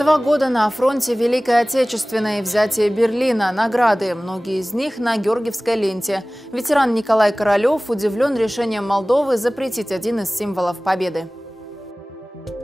Два года на фронте Великой Отечественной, взятие Берлина, награды, многие из них на Георгиевской ленте. Ветеран Николай Королев удивлен решением Молдовы запретить один из символов победы.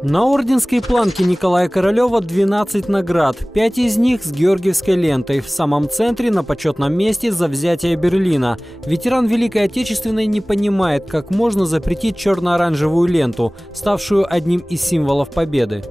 На орденской планке Николая Королева 12 наград, 5 из них с Георгиевской лентой. В самом центре на почетном месте за взятие Берлина. Ветеран Великой Отечественной не понимает, как можно запретить черно-оранжевую ленту, ставшую одним из символов победы.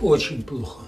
Очень плохо.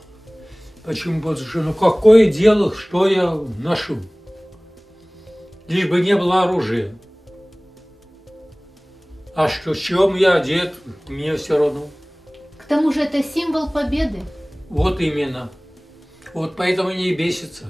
Почему? Потому что ну какое дело, что я ношу? Лишь бы не было оружия. А что, чем я одет, мне все равно. К тому же это символ победы. Вот именно. Вот поэтому не бесится.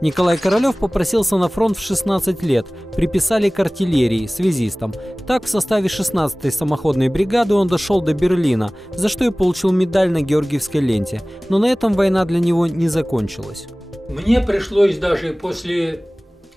Николай Королев попросился на фронт в 16 лет, приписали к артиллерии, связистам. Так, в составе 16-й самоходной бригады он дошел до Берлина, за что и получил медаль на Георгиевской ленте. Но на этом война для него не закончилась. Мне пришлось даже после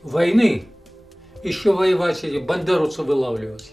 войны еще воевать, эти бандеровцев вылавливать.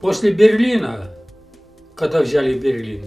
После Берлина, когда взяли Берлин,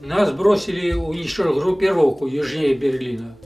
нас бросили уничтожить группировку южнее Берлина.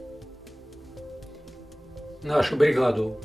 Нашу бригаду.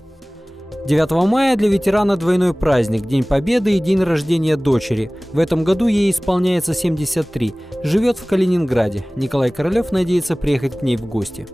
9 мая для ветерана двойной праздник, День Победы и день рождения дочери. В этом году ей исполняется 73. Живет в Калининграде. Николай Королев надеется приехать к ней в гости.